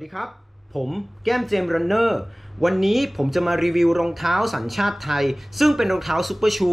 วัสดีครับ ผมแก้มเจมรันเนอร์ วันนี้ผมจะมารีวิวรองเท้าสัญชาติไทย ซึ่งเป็นรองเท้าซูเปอร์ชู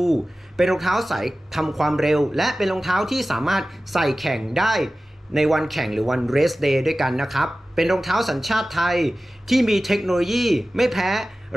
เป็นรองเท้าใส่ทำความเร็ว และเป็นรองเท้าที่สามารถใส่แข่งได้ในวันแข่งหรือวันเรสเดย์ด้วยกันนะครับ เป็นรองเท้าสัญชาติไทยที่มีเทคโนโลยีไม่แพ้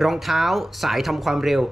รองเท้าสายทำความเร็ว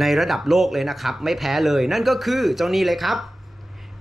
ในระดับโลกเลยนะครับ ไม่แพ้เลยนั่นก็คือเจ้านี้เลยครับ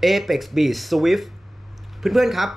Apex Beat Swift เพื่อนๆครับ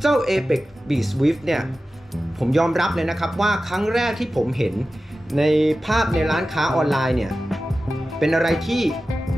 เจ้า Apex Beat Swift เนี่ยผมยอมรับเลยนะครับว่าครั้งแรกที่ผมเห็นในภาพในร้านค้าออนไลน์เนี่ย เป็นอะไรที่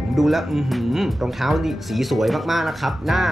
ผมดูแล้วอือหือรองเท้านี่สีสวยมากๆนะครับหน้า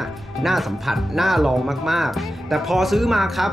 หน้าสัมผัสหน้าลองมากๆ แต่พอซื้อมาครับ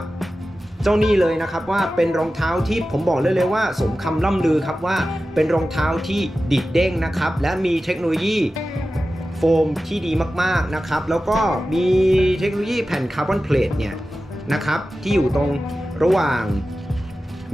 เจ้านี่เลยนะครับว่าเป็นรองเท้าที่ผมบอกเลยเลยว่า สมคำล่ำลือครับว่าเป็นรองเท้าที่ดิดเด้งนะครับ และมีเทคโนโลยี มที่ดีมากๆนะครับ แล้วก็มีเทคโนโลยีแผ่นคาร์บอนเพลทเนี่ยนะครับที่อยู่ตรงระหว่าง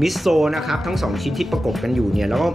มิโซนะครับทั้ง 2 ชิ้นที่ประกบกันอยู่เนี่ยแล้วก็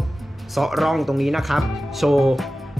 เซาะร่องตรงนี้นะครับ โชว์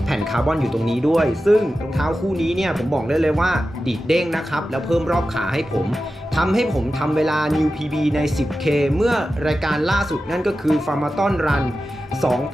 แผ่นคาร์บอนอยู่ตรงนี้ด้วย ซึ่งรองเท้าคู่นี้เนี่ยผมบอกได้เลยว่าดีดเด้งนะครับ แล้วเพิ่มรอบขาให้ผมทำให้ผมทำเวลา New PB ใน 10K เมื่อรายการล่าสุดนั่นก็คือ f a r m a t o n Run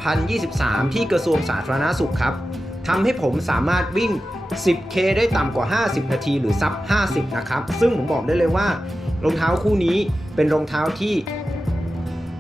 2023 ที่กระทรวงสาธารณสุขครับ ทำให้ผมสามารถวิ่ง 10K ได้ต่ำกว่า 50 นาทีหรือซับ 50 นะครับ ซึ่งผมบอกได้เลยว่ารองเท้าคู่นี้เป็นรองเท้าที่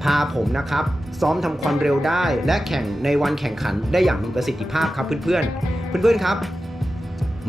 พาผมนะครับ ซ้อมทำความเร็วได้ และแข่งในวันแข่งขันได้อย่างมีประสิทธิภาพครับเพื่อนๆ เพื่อนๆครับ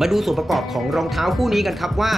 มาดูส่วนประกอบของรองเท้าคู่นี้กันครับว่า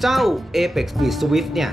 เจ้า Apex Beat Swift เนี่ย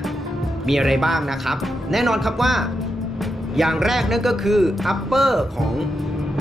มีอะไรบ้างนะครับ แน่นอนครับว่า อย่างแรกนั่นก็คือ upper ของ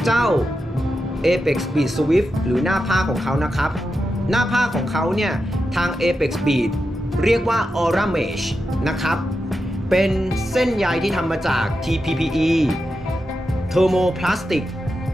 เจ้า Apex Beat Swift หรือหน้าผ้าของเขานะครับ หน้าผ้าของเขาเนี่ย ทาง Apex Beat เรียกว่า Aura Mesh นะครับ เป็นเส้นใยที่ทำมาจาก TPPE Thermoplastic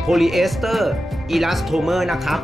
Polyester Elastomer นะครับ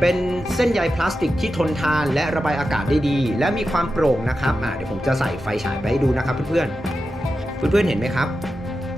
เป็นเส้นใยพลาสติกที่ทนทานและระบายอากาศได้ดี และมีความโปร่งนะครับอ่าเดี๋ยวผมจะใส่ไฟฉายไปให้ดูนะครับเพื่อนๆ เพื่อนๆเห็นไหมครับ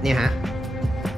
เนี่ยฮะ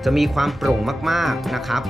จะมีความโปร่งมากๆนะครับ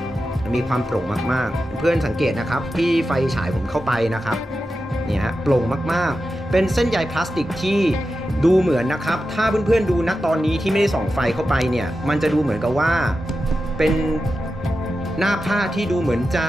มีความโปร่งมากๆ เพื่อนสังเกตนะครับที่ไฟฉายผมเข้าไปนะครับเนี่ยฮะโปร่งมากๆ เป็นเส้นใยพลาสติกที่ดูเหมือนนะครับ ถ้าเพื่อนๆดูณตอนนี้ที่ไม่ได้ส่องไฟเข้าไปเนี่ย มันจะดูเหมือนกับว่าเป็นหน้าผ้าที่ดูเหมือนจะ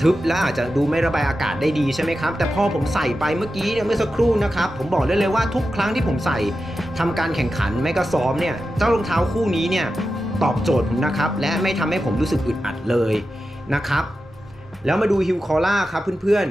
ทึบและอาจจะดูไม่ระบายอากาศได้ดีใช่ไหมครับ แต่พอผมใส่ไปเมื่อกี้เนี่ยเมื่อสักครู่นะครับ ผมบอกได้เลยว่าทุกครั้งที่ผมใส่ทำการแข่งขันไม่ก็ซ้อมเนี่ยเจ้ารองเท้าคู่นี้เนี่ย ตอบโจทย์ผมนะครับ และไม่ทำให้ผมรู้สึกอึดอัดเลยนะครับ แล้วมาดูฮิวคอล่าครับเพื่อน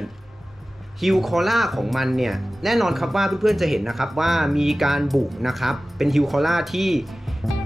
ๆฮิวคอล่าของมันเนี่ยแน่นอนครับว่าเพื่อนๆจะเห็นนะครับว่ามีการบุกนะครับเป็นฮิวคอล่าที่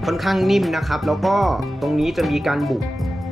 ค่อนข้างนิ่มนะครับ แล้วก็ตรงนี้จะมีการบุก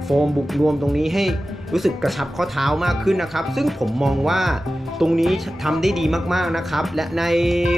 โฟมบุกรวมตรงนี้ให้รู้สึกกระชับข้อเท้ามากขึ้นนะครับ ซึ่งผมมองว่าตรงนี้ทำได้ดีมากๆนะครับ และใน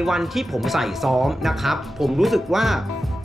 วันที่ผมใส่ซ้อมนะครับ ผมรู้สึกว่า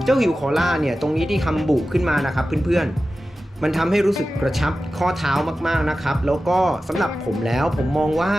เจ้าฮิวคอล่าเนี่ยตรงนี้ที่ทำบุกขึ้นมานะครับเพื่อนๆ มันทำให้รู้สึกกระชับข้อเท้ามากๆนะครับ แล้วก็สำหรับผมแล้วผมมองว่า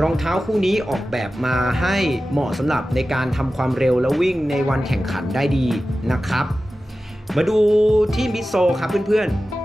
รองเท้าคู่นี้ออกแบบมาให้เหมาะสำหรับในการทำความเร็วและวิ่งในวันแข่งขันได้ดีนะครับ มาดูที่มิโซครับเพื่อนๆ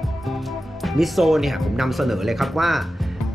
มิโซเนี่ยผมนำเสนอเลยครับว่า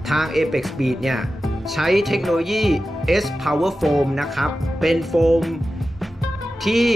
ทาง Apex Beat เนี่ยใช้เทคโนโลยี S Power Foam นะครับ เป็นโฟมที่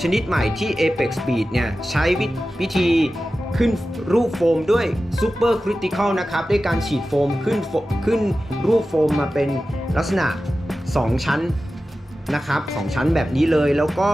ชนิดใหม่ที่ Apex Beat เนี่ยใช้วิวธีขึ้นรูปโฟมด้วย Super Critical นะครับ ด้วยการฉีดโฟมขึ้นขึ้นรูปโฟมมาเป็นลักษณะ 2 ชั้นนะครับ 2 ชั้นแบบนี้เลยแล้วก็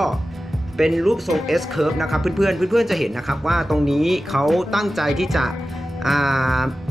เป็นรูปทรง S curve นะครับ เพื่อนๆเพื่อนๆจะเห็นนะครับว่าตรงนี้เขาตั้งใจที่จะ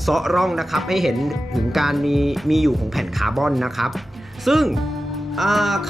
เซาะร่องนะครับให้เห็นถึงการมีมีอยู่ของแผ่นคาร์บอนนะครับ ซึ่ง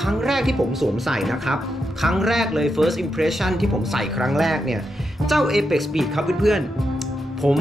ครั้งแรกที่ผมสวมใส่นะครับ ครั้งแรกเลย first impression ที่ผมใส่ครั้งแรกเนี่ย เจ้า Apex Beat ครับเพื่อนๆ ผม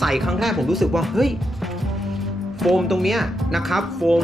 ใส่ครั้งแรกผมรู้สึกว่า เฮ้ย โฟมตรงเนี้ยนะครับโฟม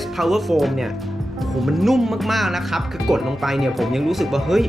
S Power Foam เนี่ยโอ้โหมันนุ่มมากๆนะครับ คือกดลงไปเนี่ยผมยังรู้สึกว่าเฮ้ย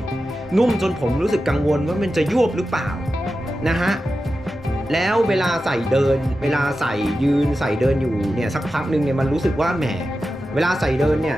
นุ่มจนผมรู้สึกกังวลว่ามันจะยวบหรือเปล่านะฮะ แล้วเวลาใส่เดิน เวลาใส่ยืนใส่เดินอยู่เนี่ยสักพักหนึ่งเนี่ยมันรู้สึกว่าแหมเวลาใส่เดินเนี่ย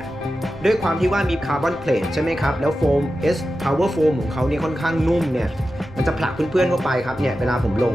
ด้วยความที่ว่ามีคาร์บอนเพลทใช่ไหมครับ แล้วโฟม S Power Foam ของเขาเนี่ยค่อนข้างนุ่มเนี่ยมันจะผลักเพื่อนๆเข้าไปครับเนี่ยเวลาผมลง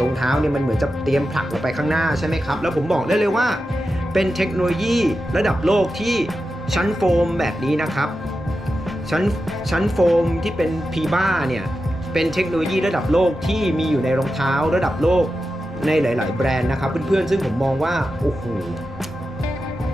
รองเท้าเนี่ยมันเหมือนจะเตรียมผลักเราไปข้างหน้าใช่ไหมครับ แล้วผมบอกได้เลยว่า เป็นเทคโนโลยีระดับโลกที่ชั้นโฟมแบบนี้นะครับ ชั้นชั้นโฟมที่เป็นพีบ้าเนี่ย เป็นเทคโนโลยีระดับโลกที่มีอยู่ในรองเท้าระดับโลกในหลาย ๆ แบรนด์นะครับเพื่อนๆ ซึ่งผมมองว่าโอ้โห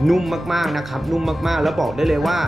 นุ่มมากๆนะครับนุ่มมากๆ แล้วบอกได้เลยว่า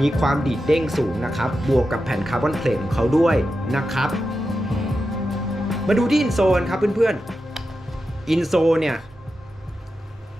มีความดีดเด้งสูงนะครับบวกกับแผ่นคาร์บอนเพลทของเขาด้วยนะครับ มาดูที่อินโซนครับเพื่อนๆอินโซเนี่ย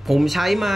ผมใช้มา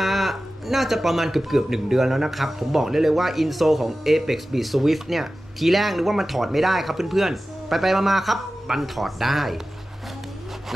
น่าจะประมาณเกือบๆหนึ่งเดือนแล้วนะครับ ผมบอกได้เลยว่าอินโซของ Apex Beat Swift เนี่ยทีแรกนึกว่ามันถอดไม่ได้ครับเพื่อนๆ ไปๆมาๆครับมันถอดได้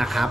นะครับ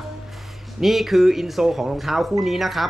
นี่คืออินโซของรองเท้าคู่นี้นะครับ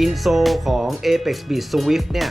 อินโซของ Apex Beat Swift เนี่ย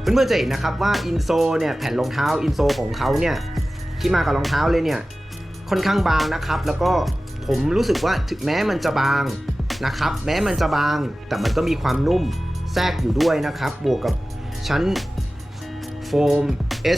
เพื่อนๆจะเห็นนะครับว่าอินโซเนี่ยแผ่นรองเท้าอินโซของเขาเนี่ยที่มากับรองเท้าเลยเนี่ยค่อนข้างบางนะครับ แล้วก็ผมรู้สึกว่าถึงแม้มันจะบางนะครับ แม้มันจะบาง แต่มันก็มีความนุ่มแทรกอยู่ด้วยนะครับ บวกกับชั้นโฟม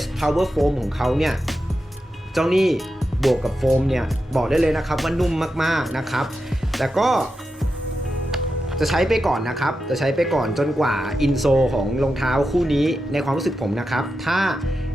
S Power Foam ของเขาเนี่ย เจ้านี่บวกกับโฟมเนี่ยบอกได้เลยนะครับว่านุ่มมากๆนะครับ แต่ก็จะใช้ไปก่อนนะครับ จะใช้ไปก่อนจนกว่าอินโซของรองเท้าคู่นี้ในความรู้สึกผมนะครับ ถ้า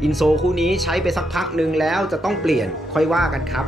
อินโซคู่นี้ใช้ไปสักพักหนึ่งแล้วจะต้องเปลี่ยนค่อยว่ากันครับ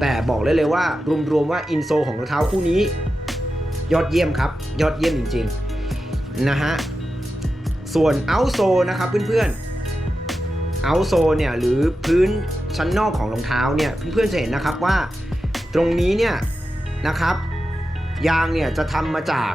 แต่บอกเลยเลยว่ารวมๆว่าอินโซของรองเท้าคู่นี้ ยอดเยี่ยมครับ ยอดเยี่ยมจริง ๆ นะฮะ ส่วนเอาโซนะครับเพื่อนๆ เอาโซเนี่ยหรือพื้นชั้นนอกของรองเท้าเนี่ยเพื่อนๆจะเห็นนะครับว่าตรงนี้เนี่ยนะครับยางเนี่ยจะทำมาจาก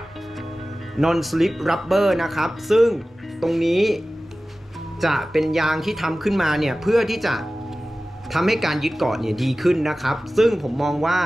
non slip rubber นะครับ ซึ่งตรงนี้จะเป็นยางที่ทำขึ้นมาเนี่ยเพื่อที่จะทำให้การยึดเกาะเนี่ยดีขึ้นนะครับ ซึ่งผมมองว่า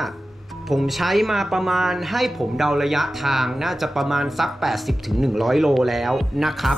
ผมใช้มาประมาณให้ผมเดาระยะทางน่าจะประมาณสัก 80-100 โลแล้วนะครับ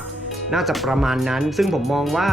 น่าจะประมาณนั้นซึ่งผมมองว่า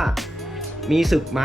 มีสึกไหม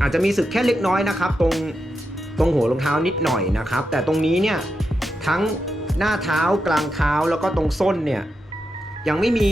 อาจจะมีสึกแค่เล็กน้อยนะครับ ตรงตรงหัวรองเท้านิดหน่อยนะครับ แต่ตรงนี้เนี่ยทั้งหน้าเท้ากลางเท้าแล้วก็ตรงส้นเนี่ยยังไม่มี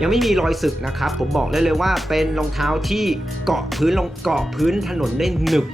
ยังไม่มีรอยสึกนะครับ ผมบอกได้เลยว่าเป็นรองเท้าที่เกาะพื้นลงเกาะพื้นถนนได้หนึบ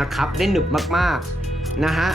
นะครับได้หนึบมากๆนะฮะ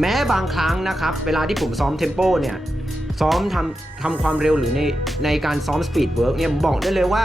แม้บางครั้งนะครับ เวลาที่ผมซ้อมเทมโปเนี่ยซ้อมทำทำความเร็วหรือในในการซ้อมสปีดเวิร์กเนี่ยผมบอกได้เลยว่า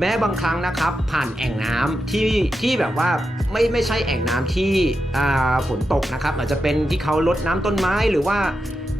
แม้บางครั้งนะครับ ผ่านแอ่งน้ำที่ที่แบบว่าไม่ไม่ใช่แอ่งน้ำที่อ่าฝนตกนะครับ อาจจะเป็นที่เขาลดน้ำต้นไม้หรือว่า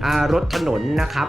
อ่ารถถนนนะครับ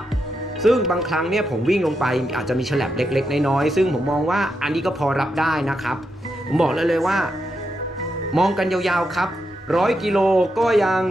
ซึ่งบางครั้งเนี่ยผมวิ่งลงไปอาจจะมีฉลับเล็ก ๆ น้อยๆซึ่งผมมองว่าอันนี้ก็พอรับได้นะครับ ผมบอกเลยเลยว่า มองกันยาวๆครับร้อยกิโลก็ยัง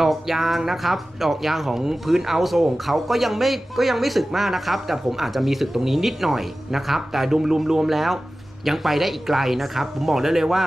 ดอกยางนะครับ ดอกยางของพื้นเอาโซของเขาก็ยังไม่ก็ยังไม่สึกมากนะครับ แต่ผมอาจจะมีสึกตรงนี้นิดหน่อยนะครับ แต่รวมๆแล้ว ยังไปได้อีกไกลนะครับ ผมบอกได้เลยว่า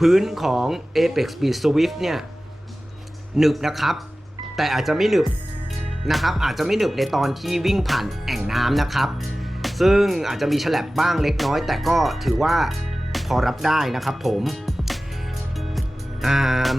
พื้นของ Apex Speed Swift เนี่ยหนึบนะครับ แต่อาจจะไม่หนึบนะครับ อาจจะไม่หนึบในตอนที่วิ่งผ่านแอ่งน้ำนะครับ ซึ่งอาจจะมีฉลับบ้างเล็กน้อย แต่ก็ถือว่าพอรับได้นะครับผม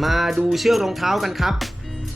มาดูเชือกรองเท้ากันครับ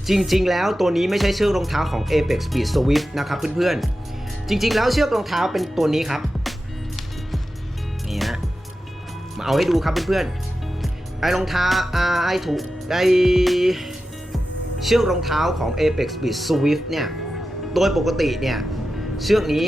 จริง ๆ แล้วตัวนี้ไม่ใช่เชือกรองเท้าของ Apex Speed Swift นะครับเพื่อนๆ จริง ๆ แล้วเชือกรองเท้าเป็นตัวนี้ครับ นี่ฮะ มาเอาให้ดูครับเพื่อนๆ ไอรองเท้าไอถูกไอเชือกรองเท้าของ Apex Speed Swift เนี่ย โดยปกติเนี่ย เชือกนี้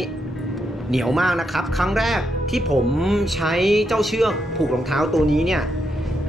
เหนียวมากนะครับ ครั้งแรกที่ผมใช้เจ้าเชือกผูกรองเท้าตัวนี้เนี่ย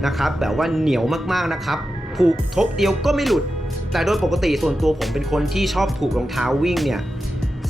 นะครับแบบว่าเหนียวมากๆนะครับ ผูกทบเดียวก็ไม่หลุด แต่โดยปกติส่วนตัวผมเป็นคนที่ชอบผูกรองเท้าวิ่งเนี่ย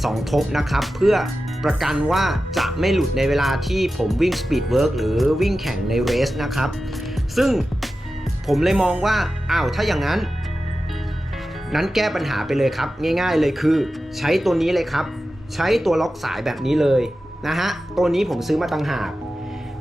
สองทบนะครับ เพื่อประกันว่าจะไม่หลุดในเวลาที่ผมวิ่งสปีดเวิร์กหรือวิ่งแข่งในเรสนะครับ ซึ่งผมเลยมองว่าอ้าวถ้าอย่างนั้น นั้นแก้ปัญหาไปเลยครับ ง่ายๆเลยคือ ใช้ตัวนี้เลยครับ ใช้ตัวล็อกสายแบบนี้เลยนะฮะ ตัวนี้ผมซื้อมาต่างหาก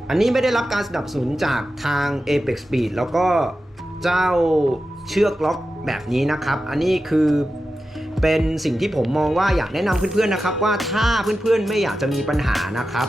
อันนี้ไม่ได้รับการสนับสนุนจากทาง Apex Speed แล้วก็เจ้าเชือกล็อก แบบนี้นะครับ อันนี้คือเป็นสิ่งที่ผมมองว่าอยากแนะนำเพื่อนๆนะครับ ว่าถ้าเพื่อนๆไม่อยากจะมีปัญหานะครับ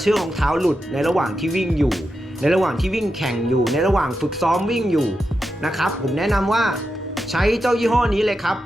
เชือกรองเท้าหลุดในระหว่างที่วิ่งอยู่ ในระหว่างที่วิ่งแข่งอยู่ ในระหว่างฝึกซ้อมวิ่งอยู่นะครับ ผมแนะนำว่าใช้เจ้ายี่ห้อนี้เลยครับ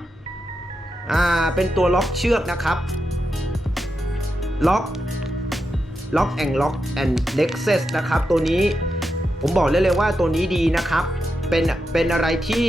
เป็นตัวล็อกเชือกนะครับ ล็อกล็อกแองล็อกแอนเล็กเซสนะครับ ตัวนี้ผมบอกเลยเลยว่าตัวนี้ดีนะครับ เป็นเป็นอะไรที่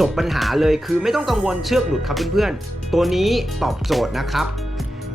จบปัญหาเลยคือไม่ต้องกังวลเชือกหลุดครับเพื่อนๆ ตัวนี้ตอบโจทย์นะครับ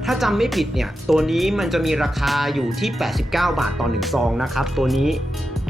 ถ้าจำไม่ผิดเนี่ย ตัวนี้มันจะมีราคาอยู่ที่ 89 บาทต่อ1ซองนะครับ ตัวนี้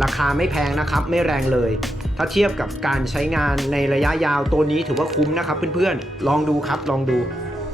ราคาไม่แพงนะครับ ไม่แรงเลย ถ้าเทียบกับการใช้งานในระยะยาวตัวนี้ถือว่าคุ้มนะครับเพื่อนๆ ลองดูครับลองดู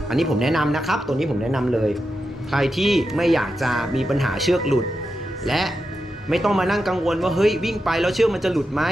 อันนี้ผมแนะนำนะครับ ตัวนี้ผมแนะนำเลย ใครที่ไม่อยากจะมีปัญหาเชือกหลุด และ ไม่ต้องมานั่งกังวลว่าเฮ้ยวิ่งไปแล้วเชือกมันจะหลุดไหม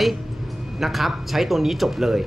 นะครับ ใช้ตัวนี้จบเลย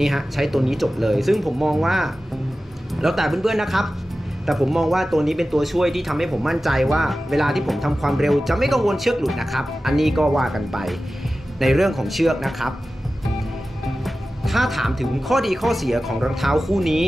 นี่ฮะใช้ตัวนี้จบเลย ซึ่งผมมองว่าแล้วแต่เพื่อนๆนะครับ แต่ผมมองว่าตัวนี้เป็นตัวช่วยที่ทำให้ผมมั่นใจว่า เวลาที่ผมทำความเร็วจะไม่กังวลเชือกหลุดนะครับ อันนี้ก็ว่ากันไปในเรื่องของเชือกนะครับ ถ้าถามถึงข้อดีข้อเสียของรองเท้าคู่นี้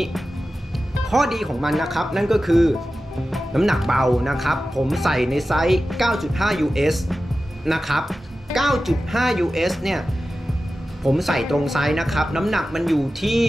ข้อดีของมันนะครับ นั่นก็คือน้ำหนักเบานะครับ ผมใส่ในไซส์ 9.5 US นะครับ 9.5 US เนี่ย ผมใส่ตรงไซส์นะครับ น้ำหนักมันอยู่ที่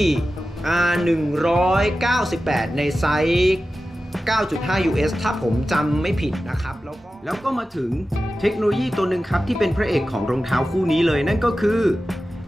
198 ในไซส์ 9.5 US ถ้าผมจำไม่ผิดนะครับ แล้วก็แล้วก็มาถึงเทคโนโลยีตัวหนึ่งครับ ที่เป็นพระเอกของรองเท้าคู่นี้เลย นั่นก็คือ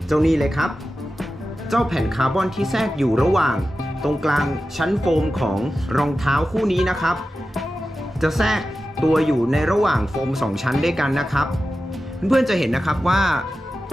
เจ้านี้เลยครับ เจ้าแผ่นคาร์บอนที่แทรกอยู่ระหว่าง ตรงกลางชั้นโฟมของรองเท้าคู่นี้นะครับ จะแทรก ตัวอยู่ในระหว่างโฟม 2 ชั้นด้วยกันนะครับ เพื่อนๆจะเห็นนะครับว่า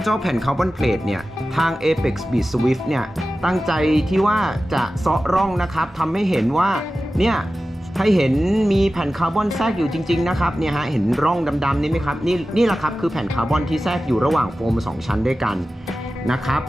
เจ้าแผ่นคาร์บอนเพลทเนี่ย ทาง Apex Beat Swift เนี่ย ตั้งใจที่ว่าจะเซาะร่องนะครับทำให้เห็นว่าเนี่ยให้เห็นมีแผ่นคาร์บอนแทรกอยู่จริง ๆ นะครับเนี่ยฮะเห็นร่องดำๆนี่ไหมครับนี่นี่แหละครับคือแผ่นคาร์บอนที่แทรกอยู่ระหว่างโฟม 2 ชั้นด้วยกันนะครับ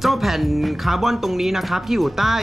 เจ้าแผ่นคาร์บอนตรงนี้นะครับที่อยู่ใต้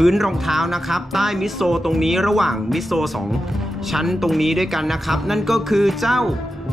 พื้นรองเท้านะครับ ใต้มิโซตรงนี้ระหว่างมิโซ2 ชั้นตรงนี้ด้วยกันนะครับ นั่นก็คือเจ้า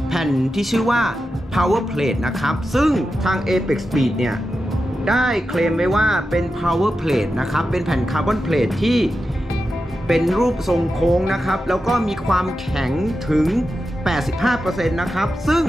แผ่นที่ชื่อว่า power plate นะครับ ซึ่งทาง Apex Beat เนี่ย ได้เคลมไว้ว่าเป็น power plate นะครับ เป็นแผ่นคาร์บอนเพลทที่เป็นรูปทรงโค้งนะครับ แล้วก็มีความแข็งถึง 85%นะครับ ซึ่ง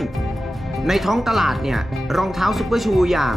ในท้องตลาดเนี่ย รองเท้าซุปเปอร์ชูอย่าง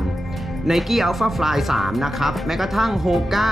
Nike Alpha Fly 3 นะครับ แม้กระทั่ง Hoka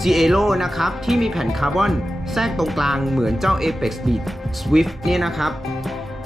Cielo นะครับ ที่มีแผ่นคาร์บอนแทรกตรงกลางเหมือนเจ้า Apex Beat Swift เนี่ยนะครับ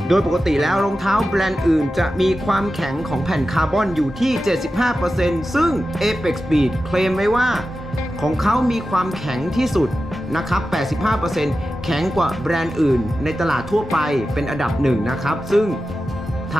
โดยปกติแล้วรองเท้าแบรนด์อื่นจะมีความแข็งของแผ่นคาร์บอนอยู่ที่ 75%ซึ่ง Apex Beat เคลมไว้ว่า ของเขามีความแข็งที่สุดนะครับ 85%แข็งกว่าแบรนด์อื่นในตลาดทั่วไปเป็นอันดับหนึ่งนะครับ ซึ่ง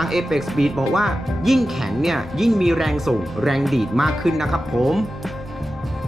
าง Apex Beat บอกว่า ยิ่งแข็งเนี่ย ยิ่งมีแรงส่งแรงดีดมากขึ้นนะครับผม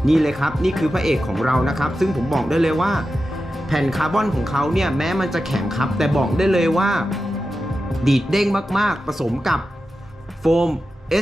นี่เลยครับ นี่คือพระเอกของเรานะครับ ซึ่งผมบอกได้เลยว่า แผ่นคาร์บอนของเขาเนี่ยแม้มันจะแข็งครับ แต่บอกได้เลยว่า ดีดเด้งมากๆ ผสมกับโฟม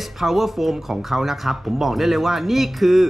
S Power Foam ของเขานะครับ ผมบอกได้เลยว่านี่คือ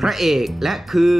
พระเอกและคือ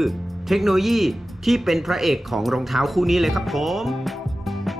เทคโนโลยีที่เป็นพระเอกของรองเท้าคู่นี้เลยครับผม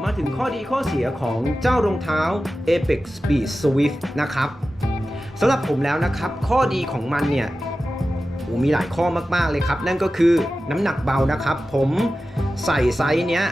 มาถึงข้อดีข้อเสียของเจ้ารองเท้า Apex Speed Swift นะครับสำหรับผมแล้วนะครับ ข้อดีของมันเนี่ยมีหลายข้อมากๆเลยครับ นั่นก็คือน้ำหนักเบานะครับ ผมใส่ไซส์เนี้ย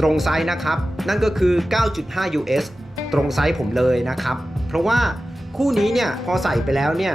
ตรงไซส์นะครับ นั่นก็คือ 9.5 US ตรงไซส์ผมเลยนะครับ เพราะว่าคู่นี้เนี่ยพอใส่ไปแล้วเนี่ย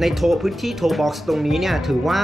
ในโทพื้นที่โทบ็อกซ์ตรงนี้เนี่ยถือว่า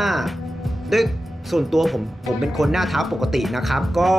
ด้วยส่วนตัวผมผมเป็นคนหน้าเท้าปกตินะครับ ก็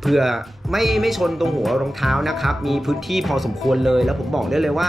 เผื่อไม่ไม่ชนตรงหัวรองเท้านะครับ มีพื้นที่พอสมควรเลย แล้วผมบอกได้เลยว่า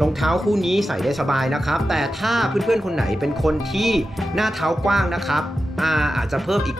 รองเท้าคู่นี้ใส่ได้สบายนะครับ แต่ถ้าเพื่อนๆคนไหนเป็นคนที่หน้าเท้ากว้างนะครับอาอาจจะเพิ่มอีก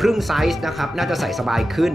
ครึ่งไซส์นะครับ น่าจะใส่สบายขึ้น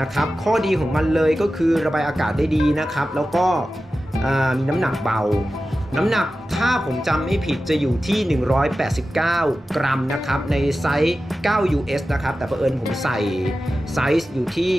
นะครับ ข้อดีของมันเลยก็คือระบายอากาศได้ดีนะครับ แล้วก็มีน้ำหนักเบา น้ำหนักถ้าผมจำไม่ผิดจะอยู่ที่ 189 กรัมนะครับ ในไซส์ 9 US นะครับ แต่ประเอิญผมใส่ไซส์อยู่ที่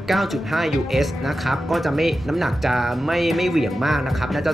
9.5 US นะครับ ก็จะไม่น้ำหนักจะไม่ไม่เหวี่ยงมากนะครับ น่าจะ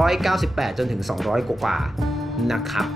198 จนถึง 200 กว่าๆนะครับ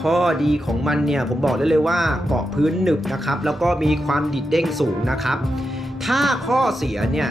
ข้อดีของมันเนี่ยผมบอกได้เลยว่าเกาะพื้นหนึบนะครับ แล้วก็มีความดิดเด้งสูงนะครับ ถ้าข้อเสียเนี่ย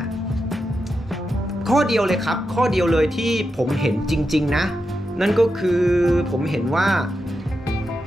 ข้อเดียวเลยครับ ข้อเดียวเลยที่ผมเห็นจริง ๆ นะ นั่นก็คือผมเห็นว่า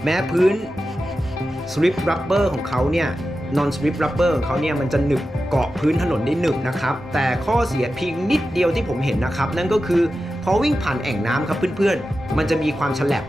แม้พื้น strip rubber ของเขาเนี่ย non strip rubber ของเขาเนี่ยมันจะหนึบเกาะพื้นถนนได้หนึบนะครับ แต่ข้อเสียเพียงนิดเดียวที่ผมเห็นนะครับ นั่นก็คือพอวิ่งผ่านแอ่งน้ำครับเพื่อนๆ มันจะมีความฉลับ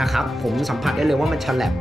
นะครับ ผมสัมผัสได้เลยว่ามันฉลับ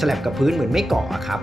ฉลับกับพื้นเหมือนไม่เกาะครับ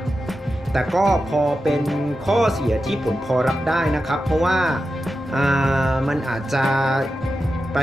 แต่ก็พอเป็นข้อเสียที่ผมพอรับได้นะครับ เพราะว่ามันอาจจะไป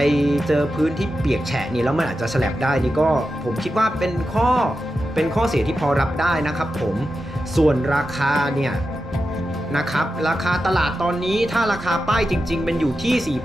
เจอพื้นที่เปียกแฉะนี่แล้วมันอาจจะสลับได้นี่ก็ผมคิดว่าเป็นข้อเป็นข้อเสียที่พอรับได้นะครับผมส่วนราคาเนี่ยนะครับราคาตลาดตอนนี้ถ้าราคาป้ายจริง ๆ เป็นอยู่ที่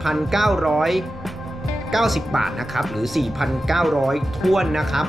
4,990 บาทนะครับหรือ 4,900ท้วนนะครับ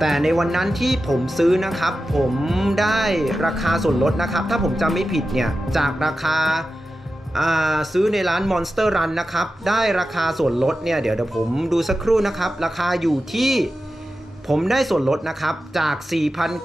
แต่ในวันนั้นที่ผมซื้อนะครับ ผมได้ราคาส่วนลดนะครับ ถ้าผมจำไม่ผิดเนี่ยจากราคาอ่า ซื้อในร้าน Monster Run นะครับ ได้ราคาส่วนลดเนี่ย เดี๋ยวเดี๋ยวผมดูสักครู่นะครับ ราคาอยู่ที่ผมได้ส่วนลดนะครับ จาก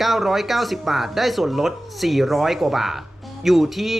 4,990 บาท ได้ส่วนลด 400 กว่าบาท อยู่ที่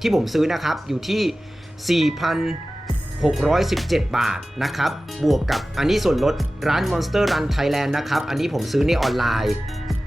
ที่ผมซื้อนะครับ อยู่ที่ 4,617 บาทนะครับ บวกกับอันนี้ส่วนลดร้าน Monster Run Thailand นะครับ อันนี้ผมซื้อในออนไลน์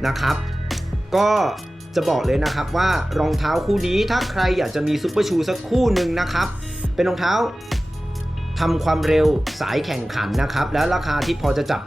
นะครับ ก็ จะบอกเลยนะครับว่ารองเท้าคู่นี้ถ้าใครอยากจะมีซุปเปอร์ชูสักคู่หนึ่งนะครับ เป็นรองเท้าทำความเร็วสายแข่งขันนะครับ แล้วราคาที่พอจะจับ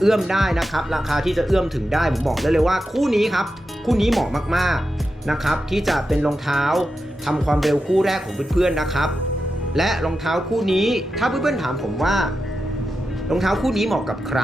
เอื้อมได้นะครับ ราคาที่จะเอื้อมถึงได้ผมบอกได้เลยว่าคู่นี้ครับ คู่นี้เหมาะมากๆนะครับ ที่จะเป็นรองเท้าทำความเร็วคู่แรกของเพื่อนๆนะครับ และรองเท้าคู่นี้ถ้าเพื่อนๆถามผมว่ารองเท้าคู่นี้เหมาะกับใคร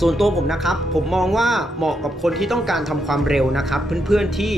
ส่วนตัวผมนะครับ ผมมองว่าเหมาะกับคนที่ต้องการทำความเร็วนะครับ เพื่อนๆที่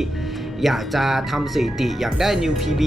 อยากจะทำสถิติอยากได้ New PB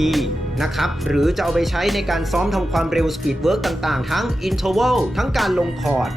นะครับ หรือจะเอาไปใช้ในการซ้อมทำความเร็ว Speed Work ต่างๆ ทั้ง Interval ทั้งการลงคอร์ด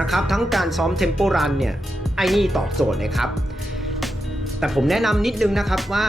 นะครับ ทั้งการซ้อม Tempo Run เนี่ย ไอ้นี่ตอบโจทย์เลยครับ แต่ผมแนะนำนิดนึงนะครับว่า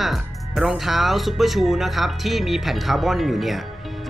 รองเท้าซูเปอร์ชูนะครับที่มีแผ่นคาร์บอนอยู่เนี่ย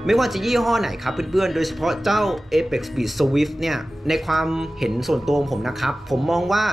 ไม่ว่าจะยี่ห้อไหนครับเพื่อนๆ โดยเฉพาะเจ้า Apex Speed Swift เนี่ยในความเห็นส่วนตัวของผมนะครับ ผมมองว่า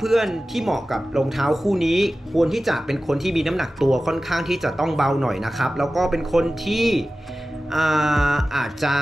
เพื่อนๆ ที่เหมาะกับรองเท้าคู่นี้ ควรที่จะเป็นคนที่มีน้ำหนักตัวค่อนข้างที่จะต้องเบาหน่อยนะครับ แล้วก็เป็นคนที่อาอาจจะ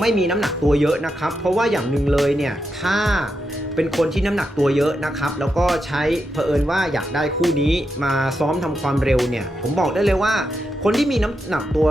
ไม่มีน้ำหนักตัวเยอะนะครับ เพราะว่าอย่างหนึ่งเลยเนี่ยถ้า เป็นคนที่น้ำหนักตัวเยอะนะครับ แล้วก็ใช้เผอิญว่าอยากได้คู่นี้มาซ้อมทำความเร็วเนี่ย ผมบอกได้เลยว่า คนที่มีน้ำหนักตัว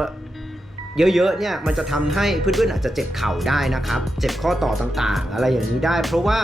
เยอะๆเนี่ยมันจะทำให้เพื่อนๆอาจจะเจ็บเข่าได้นะครับ เจ็บข้อต่อต่างๆ อะไรอย่างนี้ได้ เพราะว่า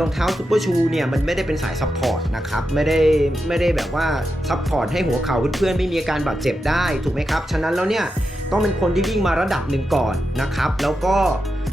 รองเท้าซูเปอร์ชูเนี่ยมันไม่ได้เป็นสายซัพพอร์ตนะครับไม่ได้ไม่ได้แบบว่าซัพพอร์ตให้หัวเข่าเพื่อนๆไม่มีอาการบาดเจ็บได้ถูกไหมครับ ฉะนั้นแล้วเนี่ยต้องเป็นคนที่วิ่งมาระดับหนึ่งก่อนนะครับ แล้วก็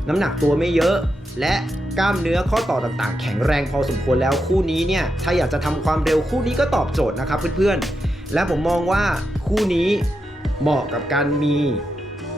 น้ำหนักตัวไม่เยอะและ กล้ามเนื้อข้อต่อต่างๆ แข็งแรงพอสมควรแล้วคู่นี้เนี่ยถ้าอยากจะทำความเร็วคู่นี้ก็ตอบโจทย์นะครับเพื่อนๆ และผมมองว่าคู่นี้เหมาะกับการมี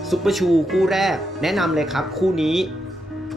ซุปเปอร์ชูคู่แรก แนะนำเลยครับคู่นี้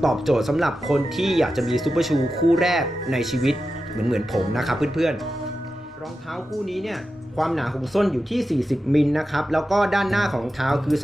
ตอบโจทย์สำหรับคนที่อยากจะมีซุปเปอร์ชูคู่แรกในชีวิตเหมือนเหมือนผมนะครับเพื่อนๆ รองเท้าคู่นี้เนี่ยความหนาของส้นอยู่ที่ 40 มิลนะครับ แล้วก็ด้านหน้าของรองเท้าคือ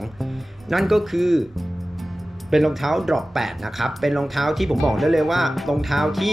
32 นั่นก็คือ เป็นรองเท้า drop 8นะครับ เป็นรองเท้าที่ผมบอกได้เลยว่ารองเท้าที่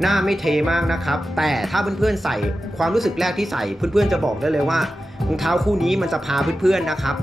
หน้าไม่เทมากนะครับ แต่ถ้าเพื่อนๆใส่ความรู้สึกแรกที่ใส่เพื่อนๆจะบอกได้เลยว่ารองเท้าคู่นี้มันจะพาเพื่อนๆนะครับ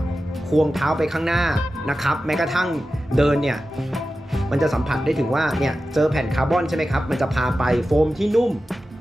ควงเท้าไปข้างหน้านะครับ แม้กระทั่งเดินเนี่ยมันจะสัมผัสได้ถึงว่าเนี่ยเจอแผ่นคาร์บอนใช่ไหมครับมันจะพาไปโฟมที่นุ่ม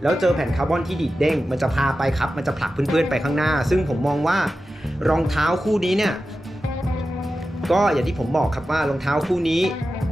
แล้วเจอแผ่นคาร์บอนที่ดีดเด้ง มันจะพาไปครับ มันจะผลักเพื่อนๆไปข้างหน้า ซึ่งผมมองว่ารองเท้าคู่นี้เนี่ย ก็อย่างที่ผมบอกครับว่ารองเท้าคู่นี้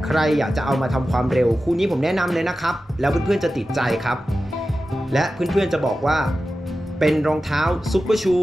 ใครอยากจะเอามาทำความเร็วคู่นี้ผมแนะนำเลยนะครับ แล้วเพื่อนๆจะติดใจครับ และเพื่อนๆจะบอกว่า เป็นรองเท้าซุปเปอร์ชู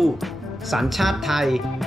สัญชาติไทย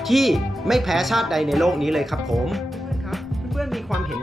ที่ไม่แพ้ชาติใดในโลกนี้เลยครับผมเพื่อนครับเพื่อนๆมีความเห็น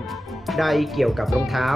ใดเกี่ยวกับรองเท้า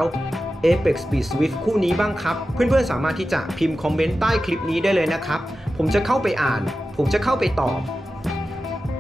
Apex Speed Swift คู่นี้บ้างครับ เพื่อนๆสามารถที่จะพิมพ์คอมเมนต์ใต้คลิปนี้ได้เลยนะครับ ผมจะเข้าไปอ่าน ผมจะเข้าไปตอบ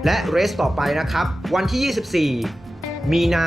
และเรสต่อไปนะครับ วันที่ 24 มีนา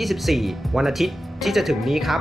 2024 วันอาทิตย์ที่จะถึงนี้ครับ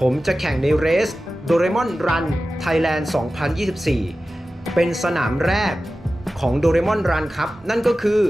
ผมจะแข่งในเรส Doraemon Run Thailand 2024 เป็นสนามแรกของ Doraemon Run ครับ นั่นก็คือ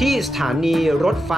ที่สถานีรถไฟ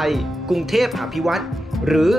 กรุงเทพอภิวัตรหรือ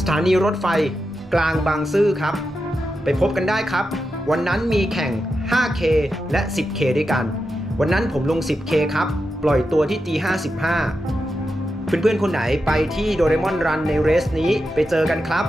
สถานีรถไฟกลางบางซื่อครับ ไปพบกันได้ครับ วันนั้นมีแข่ง 5K และ 10K ด้วยกัน วันนั้นผมลง 10K ครับ ปล่อยตัวที่ตี55 เพื่อนๆคนไหนไปที่โดเรมอนรันในเรสนี้ไปเจอกันครับ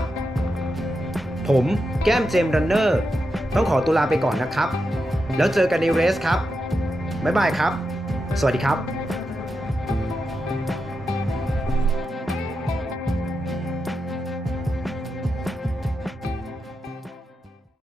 ผมแก้มเจมรันเนอร์ต้องขอตัวลาไปก่อนนะครับ แล้วเจอกันในเรสครับ บ๊ายบายครับ สวัสดีครับ